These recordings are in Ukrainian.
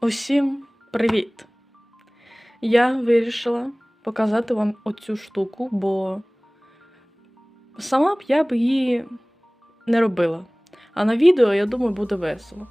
Усім привіт! Я вирішила показати вам оцю штуку, бо сама б я б її не робила. А на відео, я думаю, буде весело.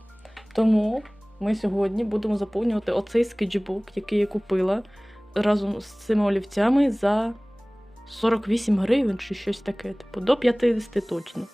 Тому ми сьогодні будемо заповнювати оцей скетчбук, який я купила разом з цими олівцями за 48 гривень чи щось таке, типу, до 50 точно.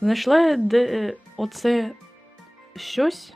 Знайшла я де, оце щось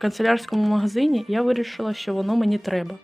канцелярському магазині, я вирішила, що воно мені треба.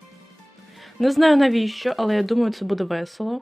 Не знаю навіщо, але я думаю, це буде весело.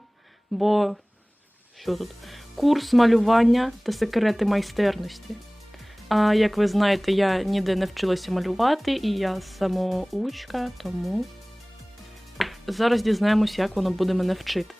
Бо що тут? Курс малювання та секрети майстерності. А як ви знаєте, я ніде не вчилася малювати, і я самоучка, тому зараз дізнаємось, як воно буде мене вчити.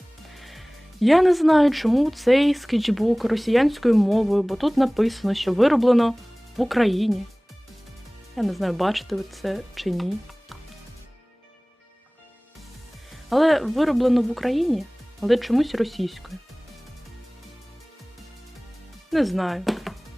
Я не знаю, чому цей скетчбук росіянською мовою, бо тут написано, що вироблено в Україні. Я не знаю, бачите ви це чи ні. Але вироблено в Україні, але чомусь російською. Не знаю.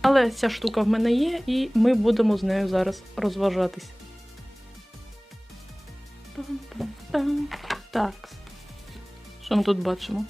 Але ця штука в мене є, і ми будемо з нею зараз розважатись. Так. Що ми тут бачимо?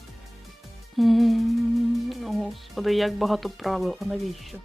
Господи, як багато правил, а навіщо?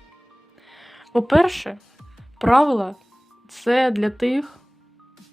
По-перше, правила це для тих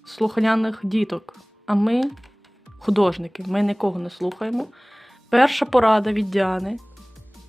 слухняних діток, а ми художники, ми нікого не слухаємо. Перша порада від Діани,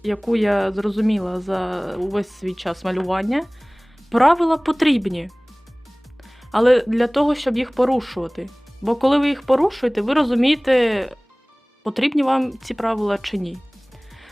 яку я зрозуміла за увесь свій час малювання, правила потрібні. Але для того, щоб їх порушувати. Бо коли ви їх порушуєте, ви розумієте, потрібні вам ці правила чи ні.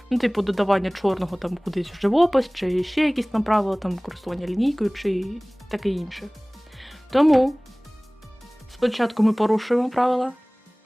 Ну, типу, додавання чорного там кудись в живопис, чи ще якісь там правила, там користування лінійкою, чи таке інше. Тому спочатку ми порушуємо правила,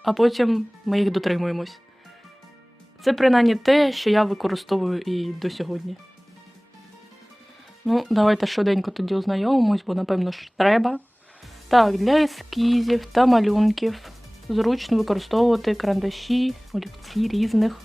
а потім ми їх дотримуємось. Це принаймні те, що я використовую і до сьогодні. Ну, давайте швиденько тоді ознайомимось, бо напевно ж треба. Так, для ескізів та малюнків зручно використовувати карандаші, олівці різних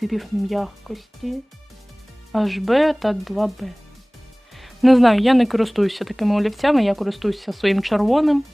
типів м'якості HB та 2B. Не знаю, я не користуюся такими олівцями, я користуюся своїм червоним.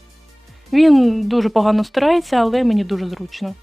Він дуже погано стирається, але мені дуже зручно.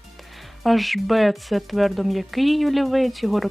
HB це твердо м'який олівець, його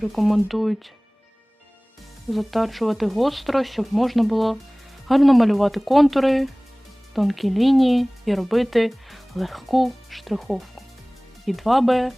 рекомендують затачувати гостро, щоб можна було гарно малювати контури, тонкі лінії і робити легку штриховку. І 2B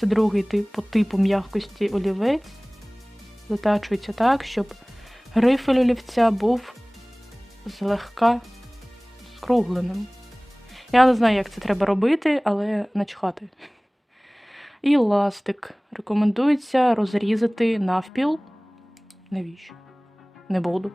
це другий тип по типу м'якості олівець. Затачується так, щоб грифель олівця був злегка скругленим. Я не знаю, як це треба робити, але начхати. І ластик. Рекомендується розрізати навпіл. Навіщо? Не буду.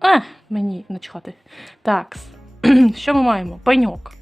А, мені начхати. Так. Що ми маємо? Пеньок.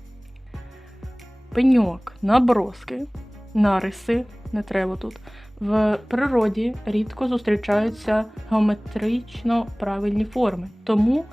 Пеньок, наброски, нариси, не треба тут. В природі рідко зустрічаються геометрично правильні форми. Тому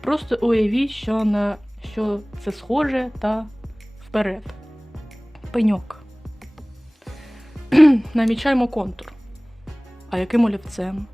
просто уявіть, що на що це схоже та вперед. Пеньок. Намічаємо контур. А яким олівцем?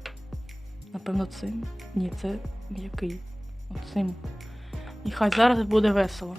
Напевно, цим. Ні, це м'який. Оцим. І хай зараз буде весело.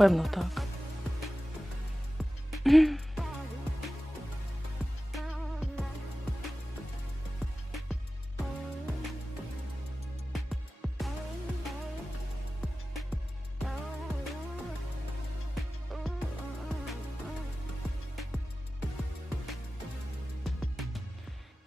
Напевно, так.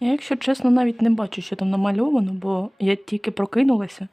Я, якщо чесно, навіть не бачу, що там намальовано, бо я тільки прокинулася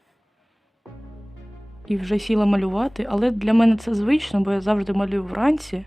і вже сіла малювати, але для мене це звично, бо я завжди малюю вранці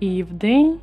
і вдень,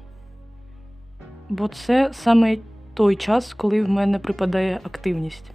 бо це саме той час, коли в мене припадає активність.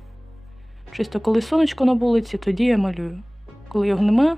Чисто коли сонечко на вулиці, тоді я малюю. Коли його нема,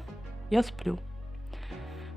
я сплю.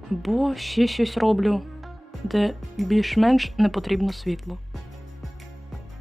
Бо ще щось роблю. де більш-менш не потрібно світло.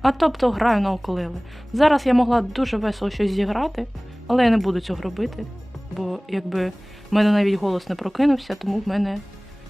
А тобто граю на укулеле. Зараз я могла дуже весело щось зіграти, але я не буду цього робити, бо якби в мене навіть голос не прокинувся, тому в мене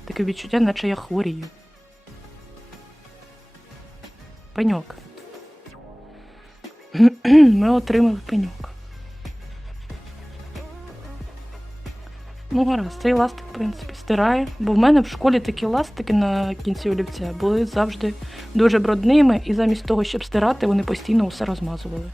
таке відчуття, наче я хворію. Пеньок. Ми отримали пеньок. Ну, гаразд, цей ластик, в принципі, стирає. Бо в мене в школі такі ластики на кінці олівця були завжди дуже брудними, і замість того, щоб стирати, вони постійно усе розмазували.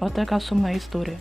От така сумна історія.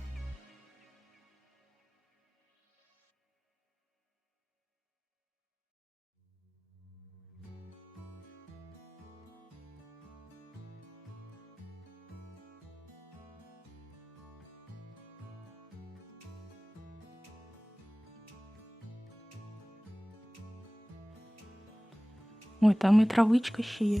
Ой, там і травичка ще є.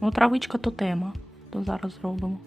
Ну, травичка то тема, то зараз зробимо.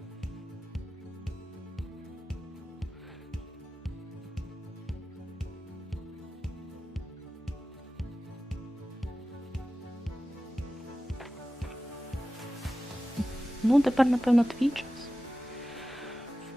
Ну, тепер, напевно, твій час.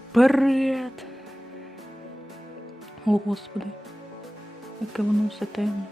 Вперед! О, Господи, яке воно все темне.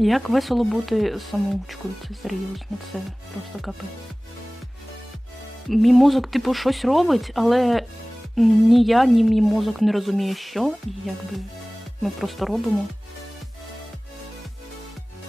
Як весело бути самоучкою, це серйозно, це просто капець. Мій мозок, типу, щось робить, але ні я, ні мій мозок не розуміє, що, і якби ми просто робимо.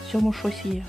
В цьому щось є.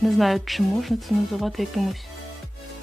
Не знаю, чи можна це називати якимось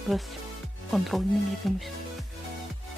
безконтрольним, якимось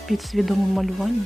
підсвідомим малюванням.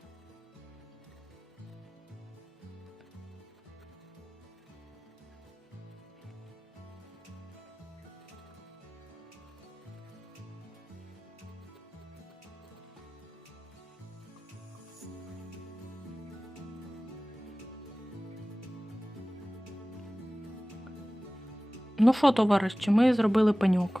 Ну що, товариші, ми зробили пеньок.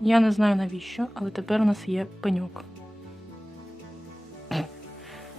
Я не знаю навіщо, але тепер у нас є пеньок.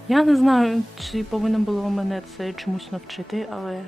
Я не знаю, чи повинно було мене це чомусь навчити, але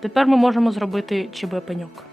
тепер ми можемо зробити ЧБ пеньок.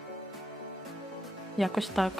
Якось так.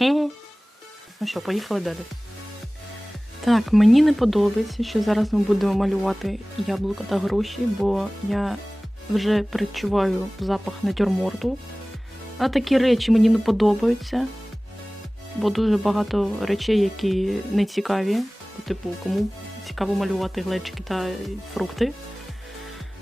Ну що, поїхали далі. Так, мені не подобається, що зараз ми будемо малювати яблука та гроші, бо я вже перечуваю запах натюрморту. А такі речі мені не подобаються, бо дуже багато речей, які не цікаві. Типу, кому цікаво малювати глечики та фрукти.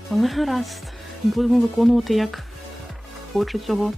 Але гаразд, будемо виконувати як хоче цього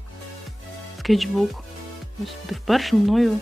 скетчбук. Господи, вперше мною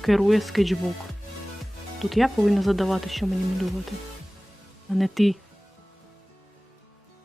керує скетчбук. Тут я повинна задавати, що мені малювати, а не ти.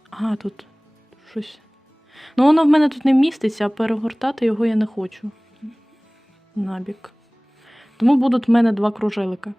А, тут щось. Ну, воно в мене тут не міститься, а перегортати його я не хочу. Набік. Тому будуть в мене два кружелика.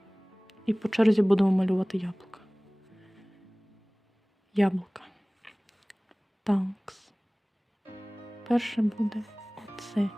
І по черзі будемо малювати яблука. Яблука. Танкс. Перше буде оце.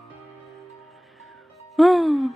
А,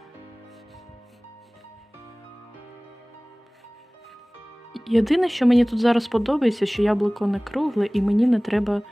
Єдине, що мені тут зараз подобається, що яблуко не кругле, і мені не треба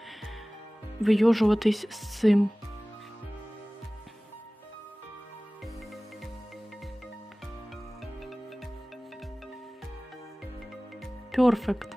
вийожуватись з цим. Перфект.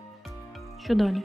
Що далі?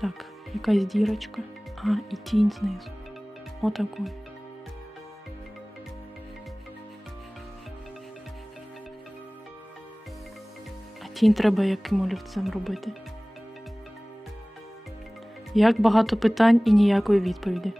Так, якась дірочка. А, і тінь знизу. Отакой. Тінь треба яким олівцем робити. Як багато питань і ніякої відповіді.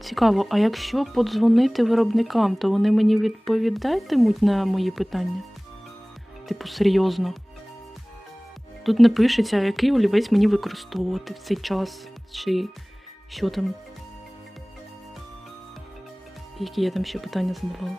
Цікаво, а якщо подзвонити виробникам, то вони мені відповідатимуть на мої питання? Типу, серйозно. Тут не пишеться, який олівець мені використовувати в цей час, чи що там. Які я там ще питання задавала?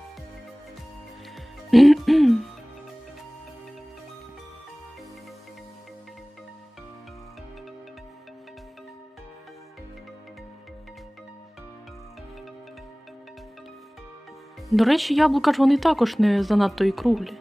До речі, яблука ж вони також не занадто і круглі.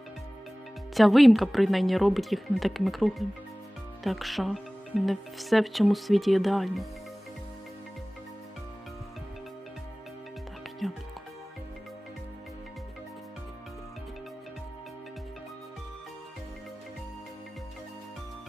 Ця виїмка, принаймні, робить їх не такими круглими. Так що не все в цьому світі ідеально.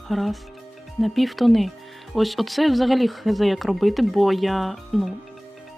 Гаразд. На півтони. Ось оце взагалі хз як робити, бо я ну,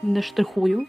не штрихую.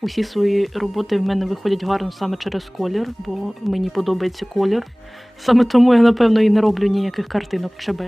Усі свої роботи в мене виходять гарно саме через колір, бо мені подобається колір. Саме тому я, напевно, і не роблю ніяких картинок ЧБ.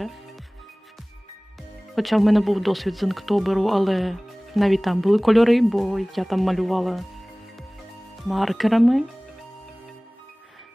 Хоча в мене був досвід з інктоберу, але навіть там були кольори, бо я там малювала маркерами.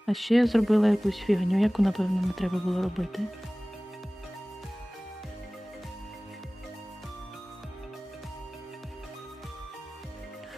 А ще я зробила якусь фігню, яку, напевно, не треба було робити.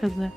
Хз.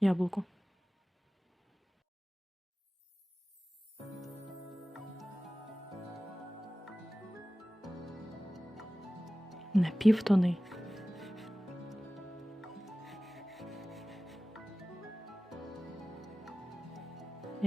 Яблуко. На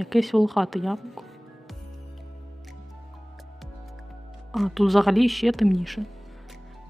Якесь волохате яблуко. А, тут взагалі ще темніше.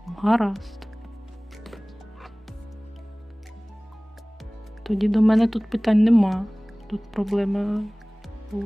Гаразд. Тоді до мене тут питань нема. Тут проблеми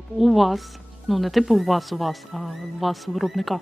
у вас. Ну, не типу у вас, у вас, а у вас виробника.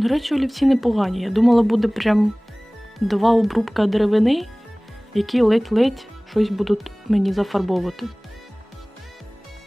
До речі, олівці непогані. Я думала, буде прям два обрубка деревини, які ледь-ледь щось будуть мені зафарбовувати.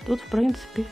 Тут, в принципі,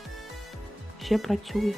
ще працює.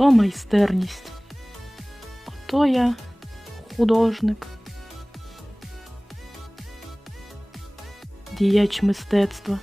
Ото майстерність. Ото я художник. Діяч мистецтва.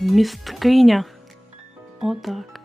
Місткиня. Отак.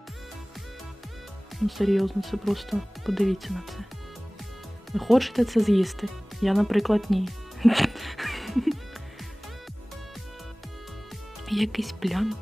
Ну, серйозно, це просто подивіться на це. Ви хочете це з'їсти? Я, наприклад, ні. Якийсь плянк.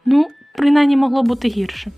Ну, принаймні могло бути гірше.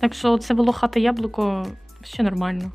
Так що це волохате яблуко ще нормально.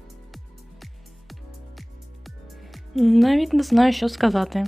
Навіть не знаю, що сказати.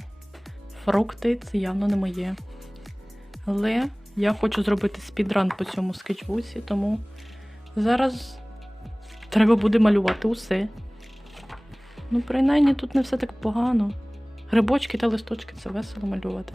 Фрукти це явно не моє. Але я хочу зробити спідран по цьому скетчбуці, тому зараз треба буде малювати усе. Ну, принаймні тут не все так погано. Грибочки та листочки це весело малювати.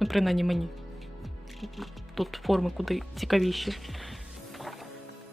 Ну, принаймні мені. Тут форми куди цікавіші.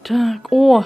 Так, о!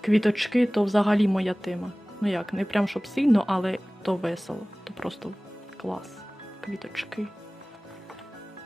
Квіточки то взагалі моя тема. Ну як, не прям щоб сильно, але то весело. То просто клас. Квіточки.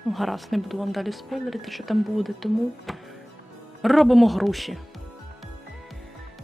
Ну, гаразд, не буду вам далі спойлерити, що там буде, тому робимо груші.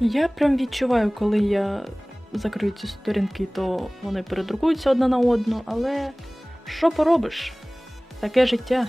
Я прям відчуваю, коли я закрию ці сторінки, то вони передрукуються одна на одну, але що поробиш? Таке життя.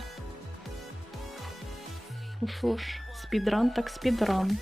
Ну ж, спідран так спідран.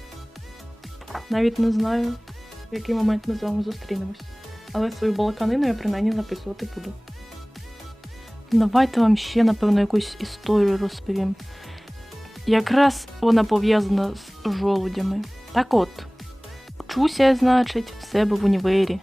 Навіть не знаю, в який момент ми з вами зустрінемось. Але свою балаканину я принаймні записувати буду. Давайте вам ще, напевно, якусь історію розповім. Якраз вона пов'язана з жолудями. Так от, вчуся, значить, в себе в універі.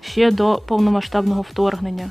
Ще до повномасштабного вторгнення.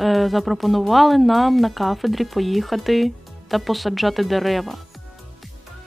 Е, запропонували нам на кафедрі поїхати та посаджати дерева.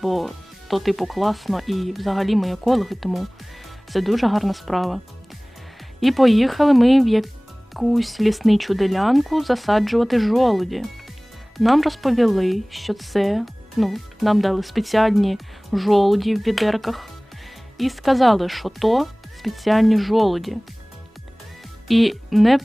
Бо то, типу, класно і взагалі ми екологи, тому це дуже гарна справа. І поїхали ми в якусь лісничу ділянку засаджувати жолуді. Нам розповіли, що це, ну, нам дали спеціальні жолуді в відерках, і сказали, що то спеціальні жолуді. І не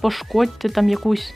пошкодьте там якусь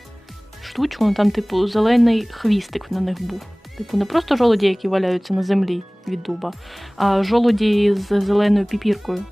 штучку, ну там, типу, зелений хвістик на них був. Типу, не просто жолуді, які валяються на землі від дуба, а жолуді з зеленою піпіркою.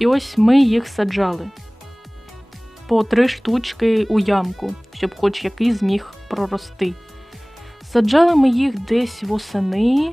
І ось ми їх саджали по три штучки у ямку, щоб хоч який зміг прорости. Саджали ми їх десь восени,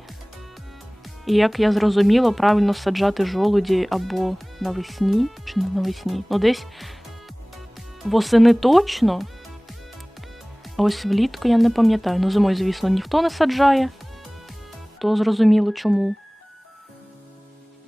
і як я зрозуміла, правильно саджати жолуді або навесні, чи не навесні, ну десь восени точно. А ось влітку я не пам'ятаю. Ну, зимою, звісно, ніхто не саджає, то зрозуміло чому.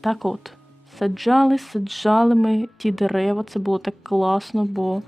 Так от, саджали, саджали ми ті дерева, це було так класно, бо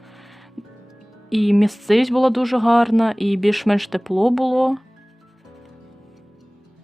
і місцевість була дуже гарна, і більш-менш тепло було.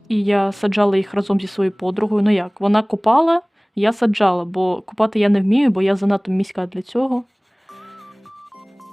І я саджала їх разом зі своєю подругою. Ну як, вона копала, я саджала, бо копати я не вмію, бо я занадто міська для цього.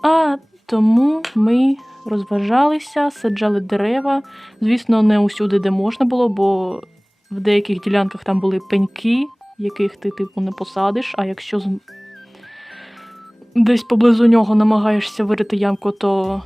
А тому ми розважалися, саджали дерева. Звісно, не усюди, де можна було, бо в деяких ділянках там були пеньки, яких ти, типу, не посадиш, а якщо десь поблизу нього намагаєшся вирити ямку, то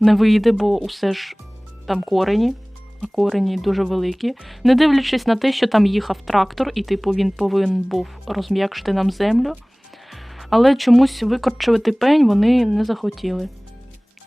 не вийде, бо усе ж там корені, а корені дуже великі. Не дивлячись на те, що там їхав трактор, і, типу, він повинен був розм'якшити нам землю. Але чомусь викорчувати пень вони не захотіли.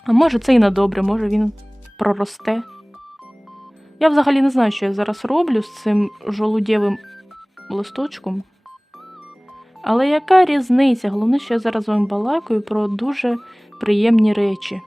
А може це і на добре, може він проросте. Я взагалі не знаю, що я зараз роблю з цим жолудєвим листочком. Але яка різниця? Головне, що я зараз з вами балакаю про дуже приємні речі.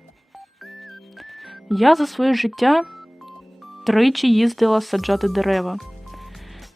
Я за своє життя тричі їздила саджати дерева.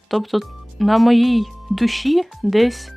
Тобто на моїй душі десь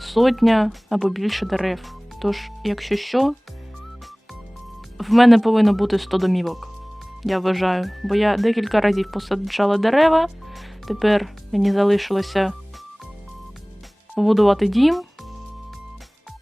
сотня або більше дерев. Тож, якщо що, в мене повинно бути 100 домівок. Я вважаю. Бо я декілька разів посаджала дерева. Тепер мені залишилося побудувати дім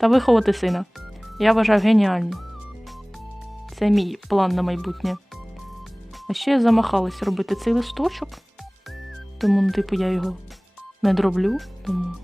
та виховати сина. Я вважаю геніально. Це мій план на майбутнє. А ще я замахалась робити цей листочок, тому, ну, типу, я його не дроблю, тому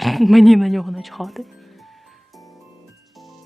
мені на нього начхати.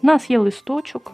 У нас є листочок.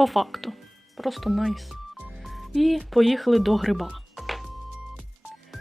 По факту. Просто найс. І поїхали до гриба.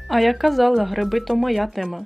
А я казала, гриби то моя тема.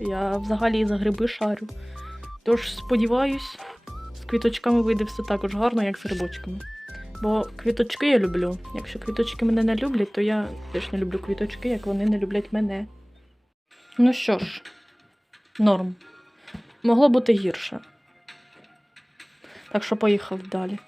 Я взагалі за гриби шарю. Тож сподіваюсь, з квіточками вийде все також гарно, як з грибочками. Бо квіточки я люблю. Якщо квіточки мене не люблять, то я теж не люблю квіточки, як вони не люблять мене. Ну що ж, норм. Могло бути гірше. Так що поїхали далі.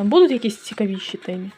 Там будуть якісь цікавіші темі.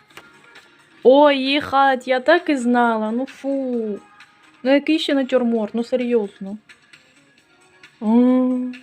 Ой, їхать, я так і знала. Ну фу. Ну який ще натюрморт, ну серйозно. М.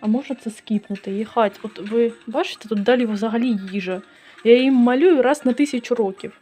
А може це скіпнути? Їхать. От ви бачите, тут далі взагалі їжа. Я її малюю раз на тисячу років.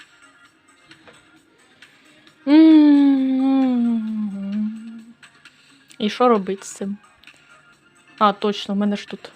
М. І що робити з цим? А, точно, в мене ж тут.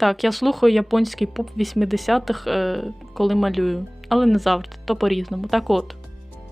Так, я слухаю японський поп 80-х, е, коли малюю. Але не завжди, то по-різному. Так от.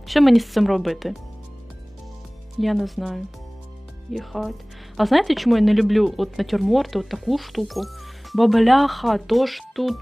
Що мені з цим робити? Я не знаю. Їхать. А знаєте, чому я не люблю от натюрморти, от таку штуку? Бо бляха, то ж тут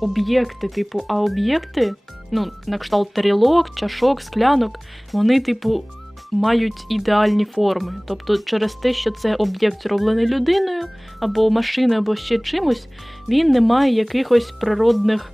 об'єкти, типу, а об'єкти, ну, на кшталт тарілок, чашок, склянок, вони, типу, мають ідеальні форми. Тобто, через те, що це об'єкт зроблений людиною, або машиною, або ще чимось, він не має якихось природних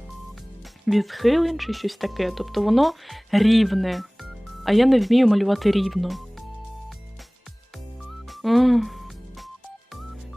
відхилень чи щось таке. Тобто воно рівне. А я не вмію малювати рівно. М.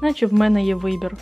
Наче в мене є вибір.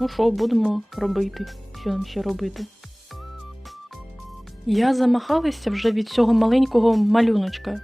Ну що, будемо робити? Що нам ще робити? Я замахалася вже від цього маленького малюночка.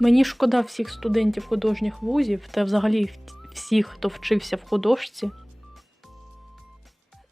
Мені шкода всіх студентів художніх вузів та взагалі всіх, хто вчився в художці.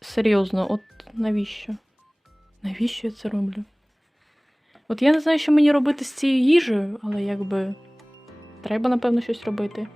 Серйозно, от навіщо? Навіщо я це роблю? От я не знаю, що мені робити з цією їжею, але якби треба, напевно, щось робити.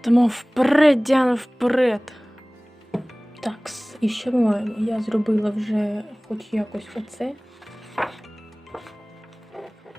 Тому вперед, Діана, вперед. Так, і що ми маємо? Я зробила вже хоч якось оце.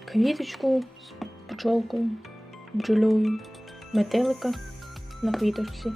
Квіточку з пчолкою, бджолою, метелика на квіточці.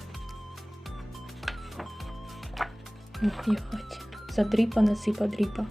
Ох, їхать. Задріпа, насипа дріпа.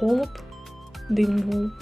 Голуб. Дивний голуб.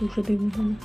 Дуже дивний голуб.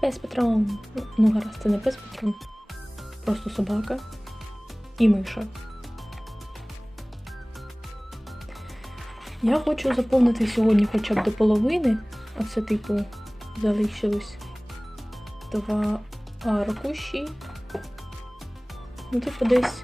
Пес Патрон. Ну, гаразд, це не пес Патрон. Просто собака і миша. Я хочу заповнити сьогодні хоча б до половини, а це, типу, залишилось два аркуші. Ну, типу, десь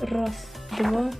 раз, два,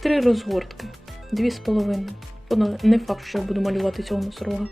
три розгортки. Дві з половиною. Воно не факт, що я буду малювати цього носорога.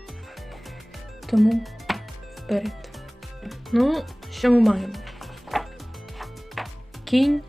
Тому вперед. Ну, що ми маємо? Кінь,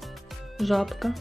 жабка.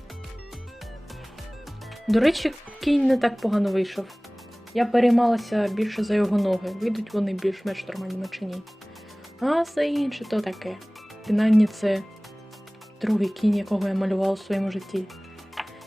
До речі, кінь не так погано вийшов. Я переймалася більше за його ноги. Вийдуть вони більш-менш нормальними чи ні. А все інше то таке. Принаймні це другий кінь, якого я малювала у своєму житті.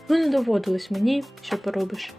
Ну, не доводилось мені, що поробиш.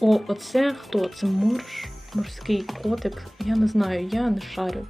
О, оце хто? Це морж, морський котик. Я не знаю, я не шарю.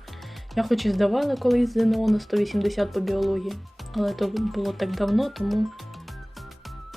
Я хоч і здавала колись ЗНО на 180 по біології, але то було так давно, тому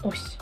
ось.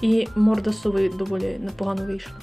І морда сови доволі непогано вийшла.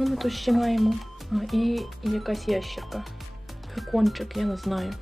Що ми тут ще маємо? А, і якась ящерка. Хекончик, я не знаю.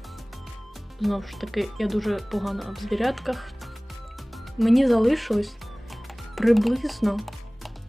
Знову ж таки, я дуже погана в звірятках. Мені залишилось приблизно.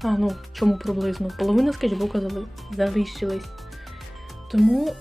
А, ну, чому приблизно? Половина скетчбука зали... залишилась. Тому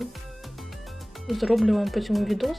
зроблю вам по цьому відос,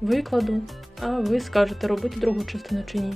викладу, а ви скажете, робити другу частину чи ні.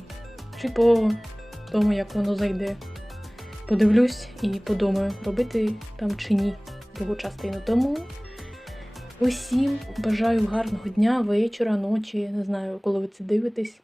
Чи по тому, як воно зайде. Подивлюсь і подумаю, робити там чи ні другу частину. Тому усім бажаю гарного дня, вечора, ночі, не знаю, коли ви це дивитесь.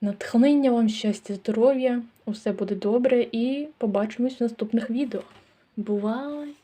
Натхнення вам, щастя, здоров'я, усе буде добре і побачимось в наступних відео. Бувай!